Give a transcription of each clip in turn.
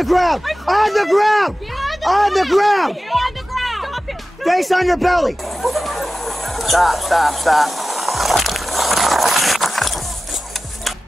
the ground! On the ground! On the ground! On the ground! Face on your belly! Stop, stop, stop.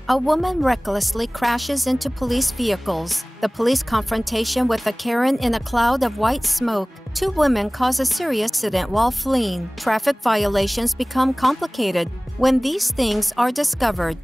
A woman recklessly crashes into police vehicles. The police confrontation with a Karen in a cloud of white smoke. Two women cause a serious accident while fleeing. Traffic violations become complicated when these things are discovered.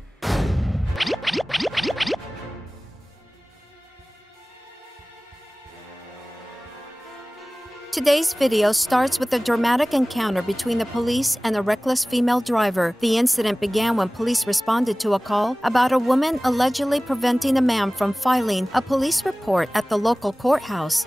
Today's video starts with a dramatic encounter between the police and a reckless female driver. The incident began when police responded to a call about a woman allegedly preventing a man from filing a police report at the local courthouse.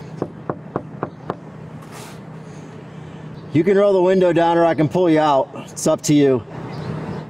You can roll the window down or I can pull you out. It's up to you.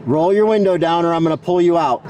Roll your window down or I'm going to pull you out.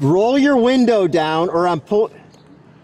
Roll your window down or I'm pull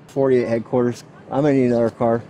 48 headquarters. I'm going to need another car.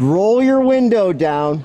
Roll your window down.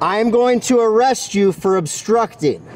I'm going to arrest you for obstructing.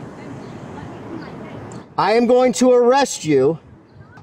I am going to arrest you.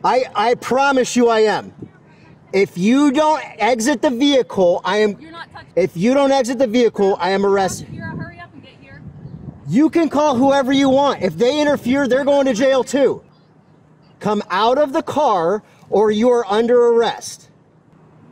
I, I promise you I am. If you don't exit the vehicle, I am. You're not touching. If you don't exit the vehicle, I am arrested. Here, hurry up and get here. You can call whoever you want. If they interfere, they're going to jail too. Come out of the car or you are under arrest.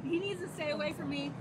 He needs to stay away from me.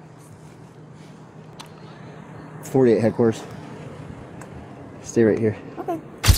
48 headquarters. Stay right here.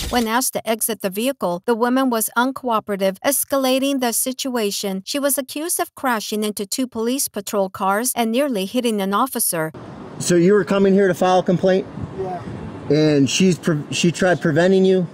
When asked to exit the vehicle, the woman was uncooperative, escalating the situation. She was accused of crashing into two police patrol cars and nearly hitting an officer. So you were coming here to file a complaint, Yeah, and she's pre- she tried preventing you.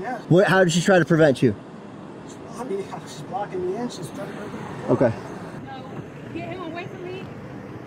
yeah. What? How did she try to prevent you? I mean, she's blocking me in. She's trying to break Okay. No. Get him away from me.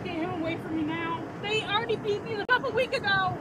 Get him away from me now. They already beat me a couple weeks ago.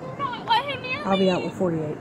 Do not let him near I'll me. be out with 48.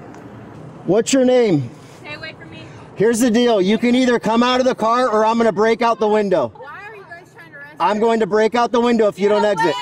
What's your name? Stay away from me. Here's the deal. You can either come out of the car or I'm going to break out the window. Why are you guys trying to arrest I'm going to break out the window if you don't exit.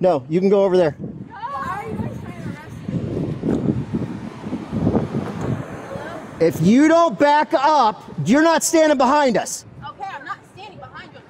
No, you can go over there. Why are you guys trying to arrest me? If you don't back up, you're not standing behind us. Okay, I'm not standing behind you.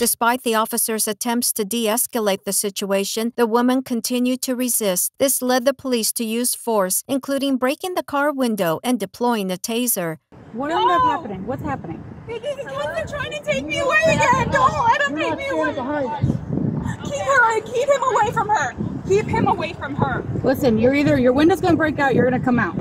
Despite the officer's attempts to de escalate the situation, the woman continued to resist. This led the police to use force, including breaking the car window and deploying a taser. What ended up happening? What's happening? Because they're trying to take me away again. Don't let them take me away. Keep her. Keep him away from her. Keep him away from her. Listen, you're either your window's gonna break out, you're gonna come out.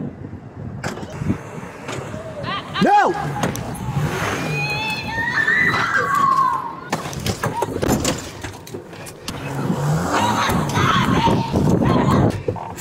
No!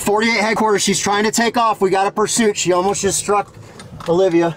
Forty-eight headquarters. She's trying to take off. We got a pursuit. She almost just struck Olivia.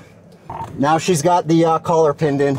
Now she's got the uh, collar pinned in.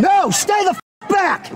No, stay the f- back.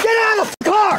Get out of the car!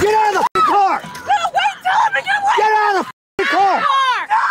Get out of the car! No, wait, tell him to get away. Get out of the car!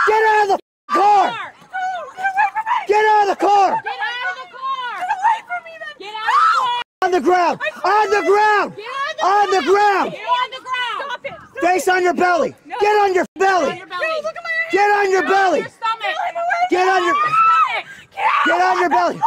Get out of the car! Get out of the car! Get out of the car! Get away from me then! Get out of the car! On the ground! On the ground! Get On the ground! Get on the ground! Stop it! Stop Face on your belly! Get on your belly! your belly! No, look at my Get on your belly! Your stomach! Get on your stomach! Get on your belly!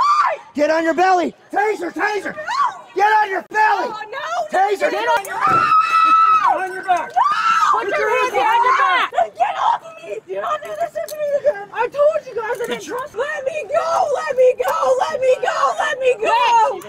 Get on your belly! Taser! Taser! Get on your belly! Oh, no! Taser! Get on your back! on your back. Put your hands behind your back! Get off of me! Do not do this to me again. I told you guys I didn't trust. Let me go! Let me go! Let me go! Let me go!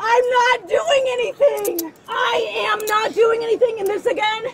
I'm not doing anything. I am not doing anything. And this again,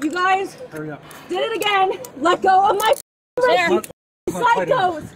you guys Hurry up. did it again. Let go of my wrist, psychos.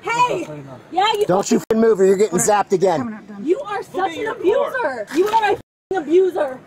Hey, yeah, you Don't you f***ing move or you're getting zapped again. You are such an abuser. You are a f***ing abuser.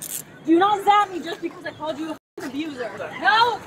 Do not zap me just because I called you a f***ing abuser. No!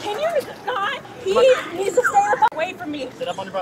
Can you not? He needs to stay the f- away from me.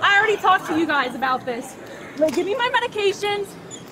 I already talked to you guys about this. Like, give me my medications.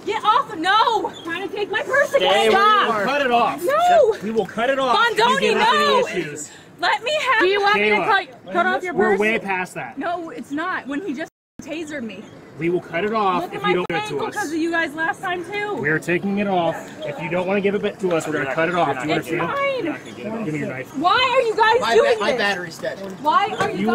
Get off! No! I'm Trying to take my purse again. Okay, we will cut it off. No! We will cut it off. if Bondoni, no! Issues. Let me have. Do you want me to Kayla, cut, cut off your purse? We're purse? way past that. No, it's not. When he just tasered me. We will cut it off Look if you don't give it ankle to because of you guys last time too. We're taking it off. If you don't want to give it to us, we're going to cut it off. Do you It's understand? fine. Give me your knife. Why are you guys My, doing ba- my this? battery's dead. Why are you, You guys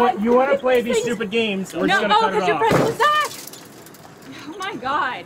want you want to play these these things? stupid games? We're no, just going to oh, cut it because you're off. pressing Zach. Oh my god.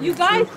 You guys.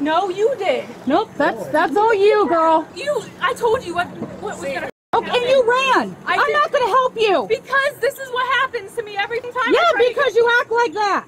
No, you did. Nope, that's that's all you, girl. You. I told you what what was gonna. Okay, and you ran. I I'm did- not gonna help you. Because this is what happens to me every time. I Yeah, try to because you act like that.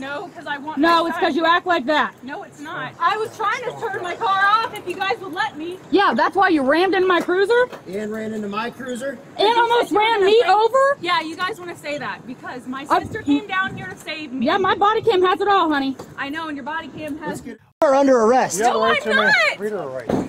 Get- No, because I want. No, my it's because you act like that. No, it's not. I was trying to turn my car off if you guys would let me. Yeah, that's why you rammed into my cruiser And ran into my cruiser. and almost ran me bring- over. Yeah, you guys want to say that because my sister came down here to save me. Yeah, my body cam has it all, honey. I know, and your body cam has. You are under arrest. No, I'm not.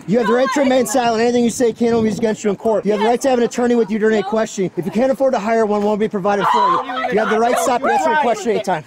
You have the right to remain silent. Anything you say can be used against you in court. You have the right to have an attorney with you during a No. questioning. If you can't afford to hire one, one won't be provided for you. Oh you have the right to stop answering a question anytime.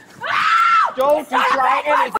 Don't you try anything.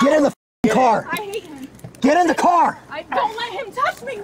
Get in the car. I hate him. Get in the car. I don't let him touch me.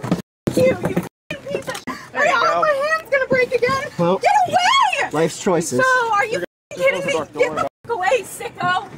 You, you f***ing piece of. There you go. My hand's gonna break again. Well- Get away! Life's choices. So, are you f***ing kidding me? Get the f- away, sicko.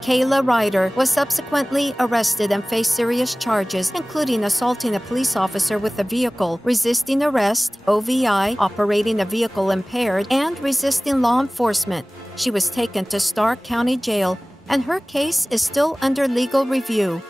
Kayla Ryder was subsequently arrested and faced serious charges, including assaulting a police officer with a vehicle, resisting arrest, OVI, operating a vehicle impaired, and resisting law enforcement. She was taken to Stark County Jail, and her case is still under legal review.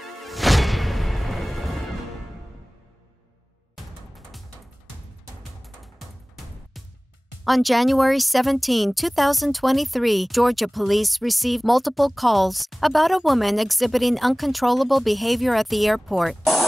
On January 17, 2023, Georgia police received multiple calls about a woman exhibiting uncontrollable behavior at the airport. What's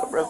up, bro?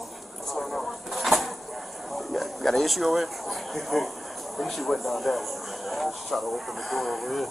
You got, you got an issue over here? I think she went down there. She tried to open the door over here.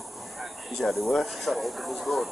You tried to do what? Tried to open this door.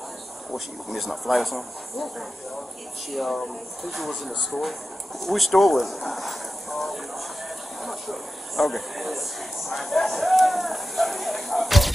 What, she missing a flight or something? She, um, I think it was in the store. Which store was it? Okay.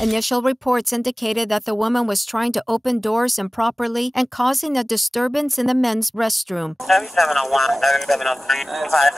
Initial reports indicated that the woman was trying to open doors improperly and causing a disturbance in the men's restroom. 3701, 3703.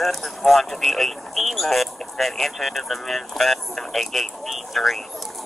This is going to be a female that enters the men's restroom at gate D3.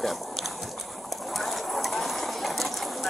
Okay. Okay.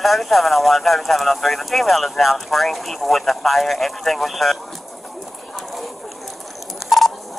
3701, 3703. The female is now spraying people with a fire extinguisher.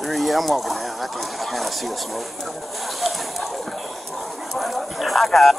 Three, yeah, I'm walking down. I can kind of see the smoke. I got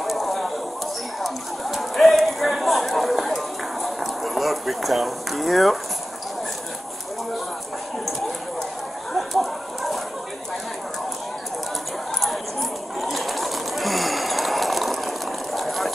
Good luck, big town. Yep.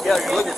Yeah, you're looking for it.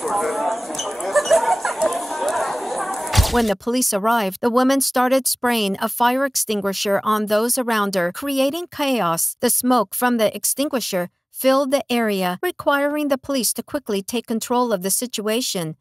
When the police arrived, the woman started spraying a fire extinguisher on those around her, creating chaos. The smoke from the extinguisher filled the area, requiring the police to quickly take control of the situation.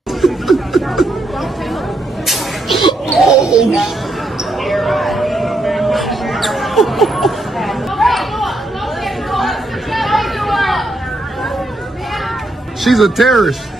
She's a terrorist.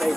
Put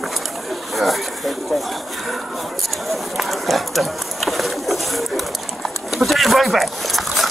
your handbrake back.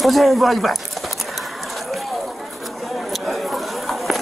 Put your handbrake back.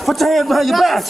Put your hands behind your back.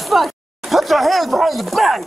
Put your hands behind your back.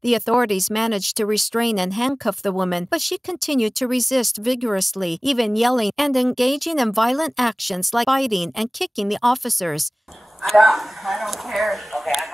The authorities managed to restrain and handcuff the woman, but she continued to resist vigorously, even yelling and engaging in violent actions like biting and kicking the officers. I don't, I don't care.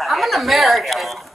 I'm an American.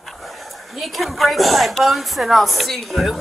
You can break my bones and I'll sue you.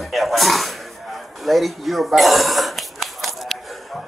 Lady, you're about.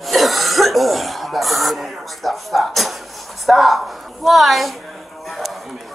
about to get. Stop, stop. Stop. Why?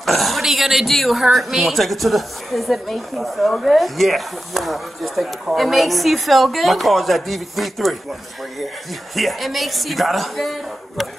What are you gonna do? Hurt You me? want to take it to the. Does it make you feel good? Yeah. Just take the car. It makes you feel good. My good? car's at DV D3. Bring it here. Yeah. It makes you, You got feel her? good?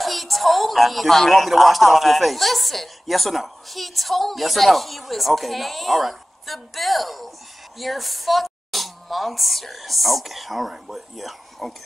He told me Do you want me to wash it off your face? Listen, Yes or no? he told me Yes or that no? he was Okay, no. All right. The bill. You're fucking monsters. Okay, all right, but yeah, okay.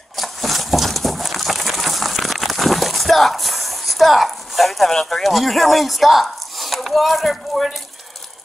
Stop! Stop! 7703. Do you hear me? Stop! You waterboarded.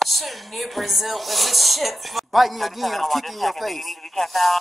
Should've knew Brazil was a shit. Bite me again, I'm kicking your face.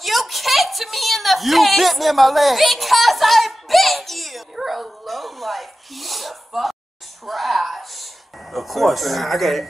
You kicked me in the You face You bit me in my leg. because I bit you. You're a low life piece of fucking trash. Of course. Uh, I got it.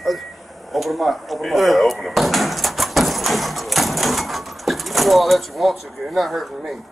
Open them up. Open them up. Yeah, open them. You do all that you want to, because you're not hurting me.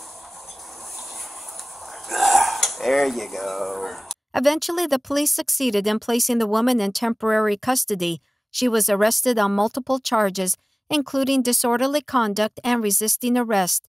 There you go. Eventually, the police succeeded in placing the woman in temporary custody. She was arrested on multiple charges, including disorderly conduct and resisting arrest.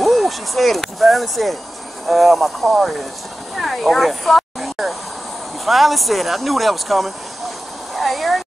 Ooh, she said it. She finally said it. Uh, my car is Yeah, over you're a there. fuck. You finally said it. I knew that was coming. Yeah, you're.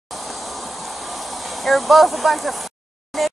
You're both a bunch of.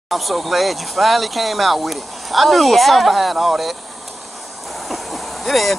I'm so glad you finally came out with it. I Oh, knew it was yeah? something behind all that. Get in.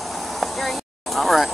You're. All right.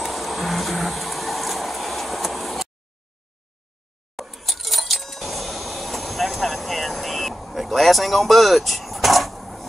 That glass ain't gonna budge.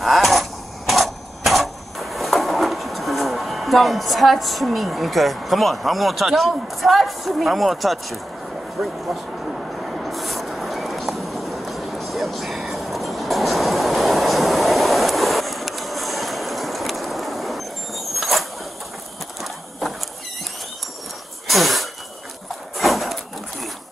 Alright. Don't touch me. Okay, come on. I'm gonna touch you. Don't touch me. you. I'm gonna touch you.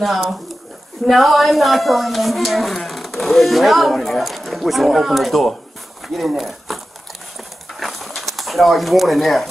No. No, I'm not going in here. No. Which one? Open the door. Get in there. In there.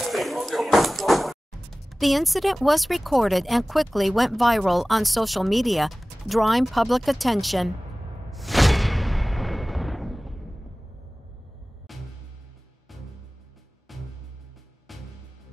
The incident was recorded and quickly went viral on social media, drawing public attention.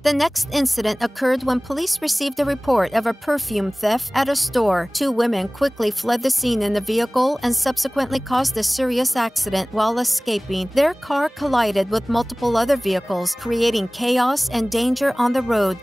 The next incident occurred when police received a report of a perfume theft at a store. Two women quickly fled the scene in the vehicle and subsequently caused a serious accident while escaping. Their car collided with multiple other vehicles, creating chaos and danger on the road.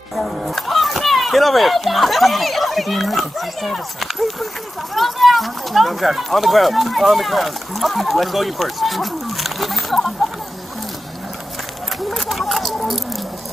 Get over here. Okay, on the ground. On the ground. Let him go you first.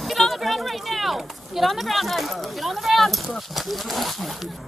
Get on the ground right now. Get on the ground, hun. Get on the ground.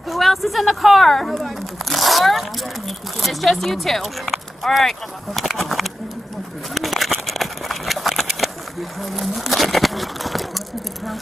Who else is in the car? You sure? It's just you two. All right.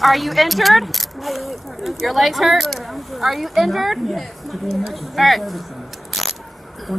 Are you injured? Your legs hurt? Are you injured? All right. I'm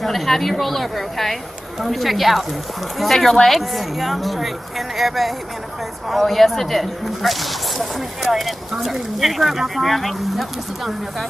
gonna have you roll over, okay? Let me check you out. Is that your legs? Yeah, I'm straight. And the airbag hit me in. Oh, yes, it did. All right. Sorry. Can you grab my phone? Nope, just sit down, okay?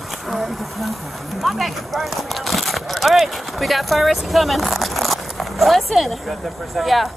My back is burning. All right, we got fire rescue coming. Listen. Yeah.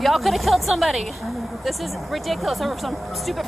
Y'all could have killed somebody. This is ridiculous over some stupid.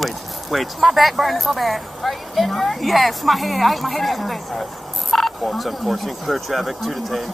Wait, wait. My back burning so bad. Are you injured? Yes, my head. I hit my head and everything. Well, 714, clear traffic, two detained.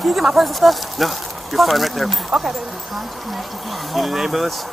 Can you get my purse and stuff? No, you're fine right there. Okay, baby. You need an ambulance?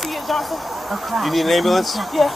Tia Johnson? You need an ambulance? Yeah.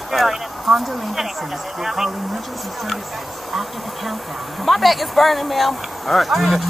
HondaLink Assist will call emergency services after the countdown. My back is burning, ma'am. All right, you got,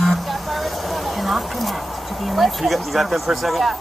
Cannot connect to the emergency you got, you got them for a second? Yeah.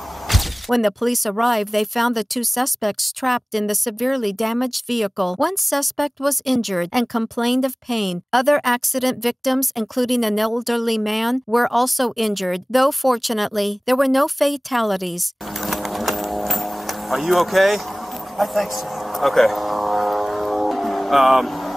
When the police arrived, they found the two suspects trapped in the severely damaged vehicle. One suspect was injured and complained of pain. Other accident victims, including an elderly man, were also injured, though fortunately, there were no fatalities. Are you okay? I think so. Okay. Um.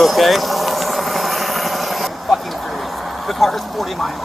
You okay? Fucking furious. The car is 40 miles.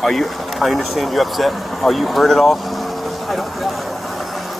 Are you? I understand you're upset. Are you hurt at all? I don't feel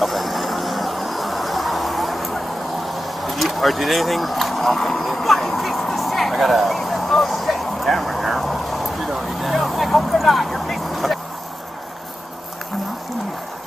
Okay. Did you? Or did anything? I got a camera here. You don't need that. I hope they're not. You're piece of shit.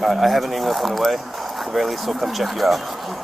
Alright, I have an ambulance on the way. At the very least, we'll come check you out.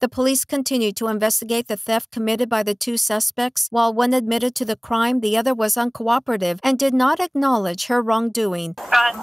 The police continued to investigate the theft committed by the two suspects. While one admitted to the crime, the other was uncooperative and did not acknowledge her wrongdoing.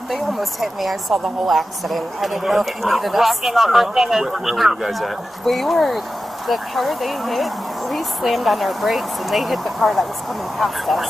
They almost hit me. I saw the whole accident. I didn't know if you needed us. Where, where were you guys at? We were, the car they hit, we slammed on our brakes and they hit the car that was coming past us.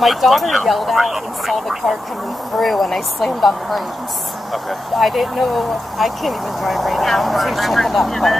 My daughter yelled out and saw the car coming through and I slammed on the brakes. Okay. I didn't know, I can't even drive right now. I'm too shaken up. But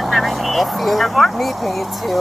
if you need me to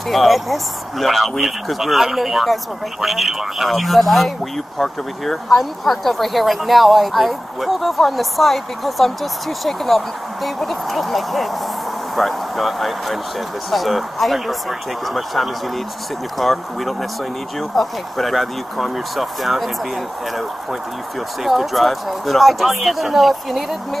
be a Uh, witness, No, we because we're. I know you guys were right there. Um, But I- were you parked over here? I'm parked over here right now. I, I pulled over on the side because I'm just too shaken up. They would have killed my kids. Right. No, I, I understand. This is Fine. a. I understand. Take as much time as you need to sit in your car. We don't necessarily need you. Okay. But I'd rather you calm yourself down It's and be in, at a point that you feel safe No, to drive. okay. No, no, I just it's didn't okay. know if you needed me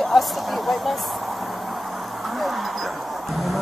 us to be a witness.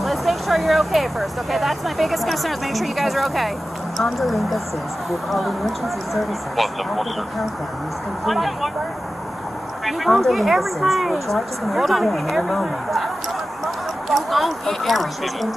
Let's make sure you're okay first, okay? That's my biggest concern is making sure you guys are okay. HondaLink Assist will call emergency services after the countdown is completed. You On gonna the get link assist will everything. try to You're connect gonna get in a moment. You gonna get everything.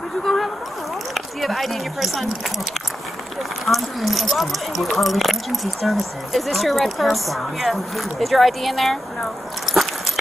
But you gonna have a problem. Do you have ID in your purse, son? On the link assist will call emergency services Is this your red purse? Yeah. Is your ID in there? No.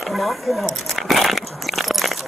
Cannot connect to emergency services.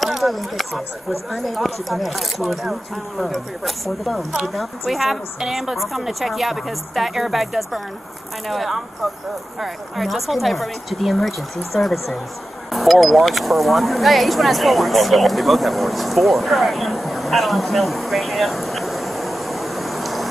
HondaLink Assist was unable to connect to a Bluetooth phone or the phone would not We have an ambulance coming to check you out because that airbag does burn. I know it. I'm fucked up. All right, all right, just hold tight for me. to the emergency services. Four warrants per one. Oh yeah, each one has four warrants. They both have warrants. Four. I don't know, radio.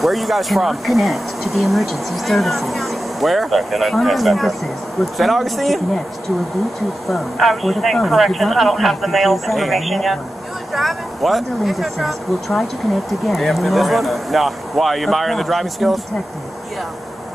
Where are you guys Cannot connect to the emergency services. Where? HondaLink Assist was St. Augustine? connect to a Bluetooth phone I was or the saying phone correction, I don't have the connected mail's to the cellular information yet. network. What? HondaLink Assist will try to connect again in a This moment. one? No. Why? You A admiring the driving skills? detected.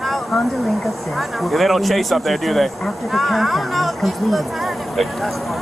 Honda Assist Yeah, they don't chase up there, do they? After the countdown is completed.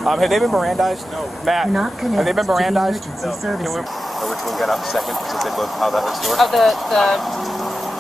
Um, have they been Mirandized? No. Matt, Cannot have they been to the Mirandized? emergency Can we, or which one got out second since they both piled out this door? Oh, the the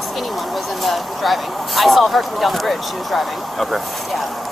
skinny one was in the driving. I saw her coming down the bridge. She was driving. Okay. Yeah.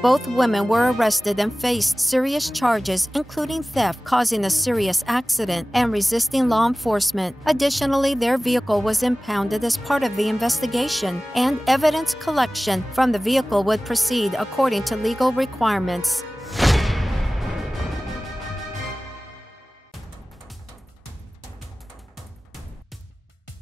Both women were arrested and faced serious charges, including theft causing a serious accident and resisting law enforcement. Additionally, their vehicle was impounded as part of the investigation, and evidence collection from the vehicle would proceed according to legal requirements.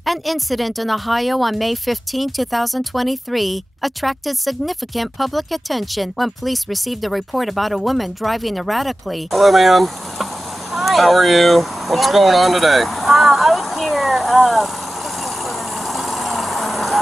An incident in Ohio on May 15, 2023, attracted significant public attention when police received a report about a woman driving erratically. Hello, ma'am. Hi. How are you? What's going on today? Uh, I was here, uh,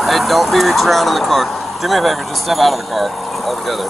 Hey, don't be reaching around in the car. Do me a favor, just step out of the car altogether.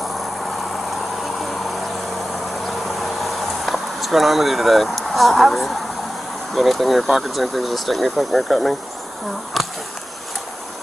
What's going on with you today? uh, I was, You got anything in your pockets? Anything to stick me, poke me, or cut me? no.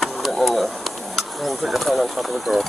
You're getting in the. Go ahead and put your phone on top of the door.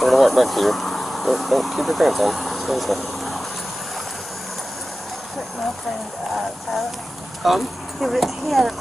We're gonna walk back to you. Don't, don't keep your pants on. Stay this way. my friend, uh, Tyler, Um? he, was, he had a,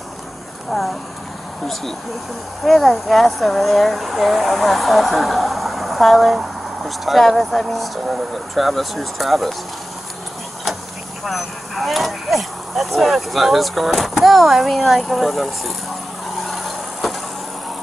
uh, Who's he? he, he had a gas over there, there on my side. Tyler, Who's Tyler? Travis, I mean. Stand right. Travis? Who's Travis? That's what is that his car? No, I mean, like, it was ahead and have.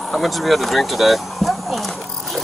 How much have you had to drink today? nothing.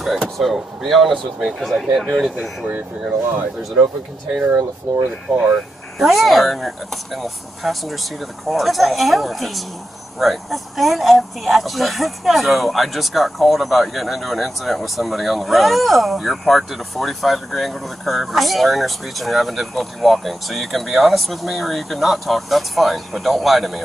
Okay, so be honest with me because I can't do anything for you if you're gonna lie. There's an open container on the floor of the car. Your Where? It's in the passenger seat of the car. It's on the floor. Empty. It's- Right. It's been empty. I just Okay. So I just got called about getting into an incident with somebody on the road. Who? You're parked at a 45 degree angle to the curb. You're I slurring your speech and you're having difficulty walking. So you can be honest with me or you can not talk. That's fine. But don't lie to me,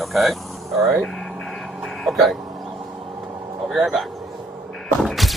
okay? All right? Okay. I'll be right back.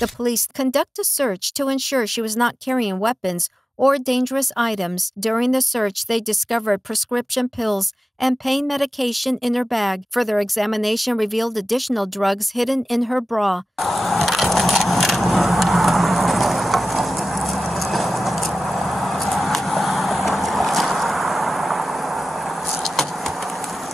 The police conduct a search to ensure she was not carrying weapons or dangerous items. During the search, they discovered prescription pills and pain medication in her bag. Further examination revealed additional drugs hidden in her bra.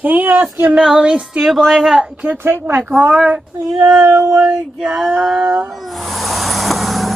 Can you ask your Melanie Stubble I ha- could take my car? Please, I don't want to go.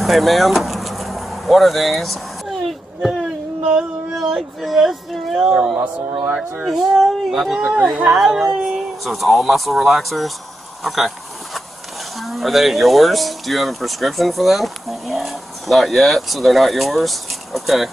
Hey, ma'am. What are these? There's muscle relaxer, Estoril. They're muscle relaxers? Yeah, That's what the green ones are? So it's all muscle relaxers? Okay. Are they yours? Do you have a prescription for them? Not yet. Not yet, so they're not yours? Okay.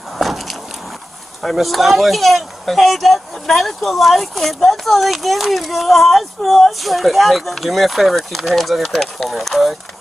Hi, Miss Stanley. Lidocaine. Hey, that's the medical Lidocaine. That's all they give you to the hospital. I swear to Hey, God. hey, do me a favor. Keep your hands on your pants for me, okay?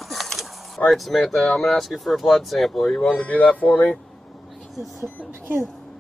All right, Samantha. I'm gonna ask you for a blood sample. Are you willing to do that for me?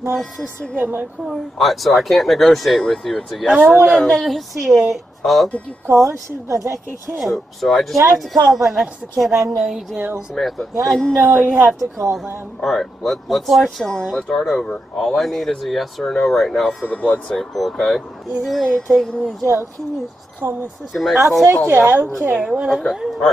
My sister get my car? All right. So I can't negotiate with you. It's a yes or something. I don't want no. to negotiate. Huh? Could you call her? She's my next kin. So, so I just you have to call my next kin. I know you do. Samantha. Yeah, I know you have to call them. All right. Let, let's Unfortunately. let's start over. All I need is a yes or a no right now for the blood sample. Okay? Either way, you're taking me to jail. Can you just call my sister? can make I'll phone take calls it. I don't care. Whatever. Okay. All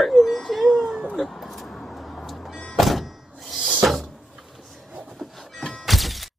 right. Okay.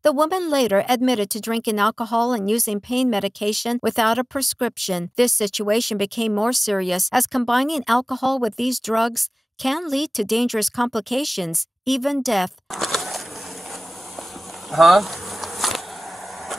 The woman later admitted to drinking alcohol and using pain medication without a prescription. This situation became more serious as combining alcohol with these drugs can lead to dangerous complications, even death. Huh?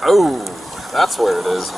Oh, that's where it is.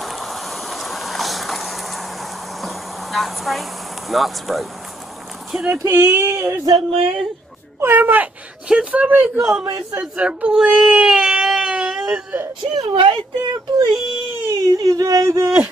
Not Sprite? Not Sprite. Can I pee or something? Where am I? Can somebody call my sister, please? She's right there, please. She's right there.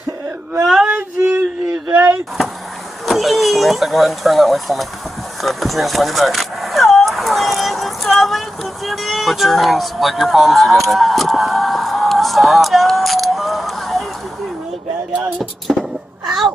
Promise you, she's right. Hey, Samantha, go ahead and turn that way for me. Go ahead, put your hands behind your back. No, please. It's not my sister. Please. Put your hands like your palms together. Stop. No. I should be really bad. Ow.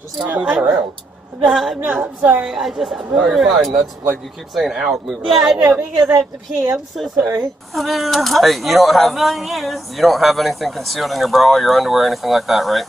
Just stop moving around. I'm not, I'm not, I'm sorry. I just, I'm No, you're moving fine. That's like you keep saying out, moving Yeah, I around. know, because I have to pee. I'm so sorry. I've been in the hospital Hey, you don't for have- a million years. You don't have anything concealed in your bra, your underwear, anything like that, right?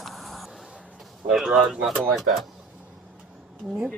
No drugs, nothing like that.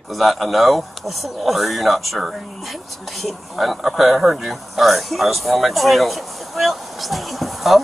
Is that a no? Listen, Or are you not sure? I have to pee. I, okay, I heard you. All right, I just want to make sure you don't. Well, please. Huh?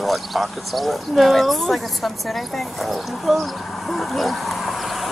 There like pockets on it? No. It's like a swimsuit, I think. Oh.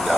No.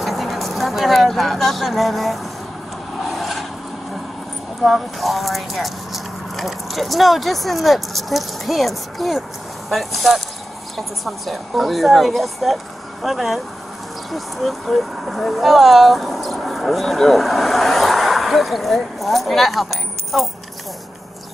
I think it's Nothing, completely there's attached. nothing in it. I promise. All right here. Ju- No, just in the, the pants, pants. But it's that, it's a swimsuit. Oh, do you sorry, have- I guess that, my bad. Just slip it. Hello. What are you doing? You're not helping. Oh.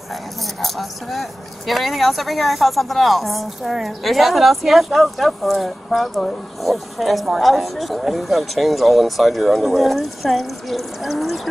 Okay, I think I got most of it. Do you have anything else over here? I felt something else. Oh, sorry. There's Yeah, nothing else here? Yes, go, go for it. Probably. It's There's more I was change. just, Why do you have change all inside your I underwear? was trying to get, I'm like,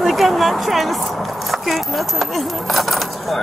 like I'm not trying to scoot nothing in it.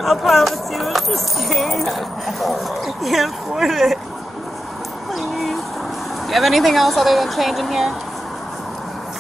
I promise you, it's just change. I can't afford it. Please. Do you have anything else other than change in here?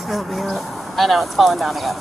Help me up. I know, it's falling down again.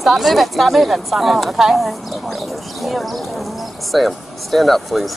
Stop moving, stop moving, stop moving, okay? Sam, stand up, please.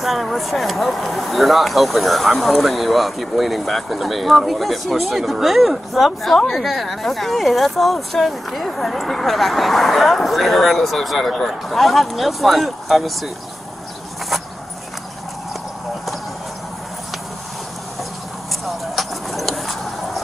Sonny was trying to help you. You're not helping her. I'm holding you up. Keep leaning back into me. I Well, don't want to because get you pushed into the the room. boobs. I'm sorry. you're good. Okay, that's all I was trying to do, honey. You can put it back in. Bring it around to this other side of the car. I have no It's boobs. Have a seat.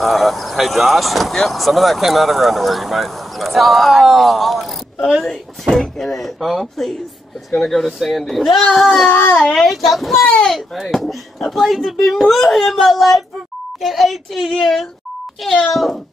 Uh, hey Josh. Yep. Some of that came out of her underwear. You might. So, actually, all. Are they taking it? Huh? Please. It's gonna go to Sandy. No, I hate the place. Hey. The place has been ruining my life for f***ing 18 years. F- you.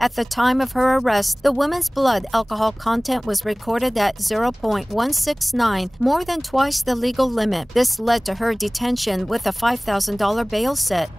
At the time of her arrest, the woman's blood alcohol content was recorded at 0.169, more than twice the legal limit. This led to her detention with a $5,000 bail set.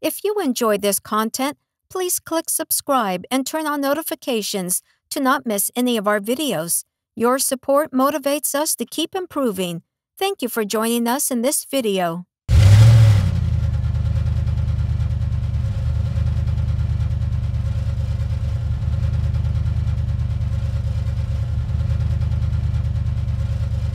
If you enjoyed this content, please click subscribe and turn on notifications to not miss any of our videos. Your support motivates us to keep improving. Thank you for joining us in this video.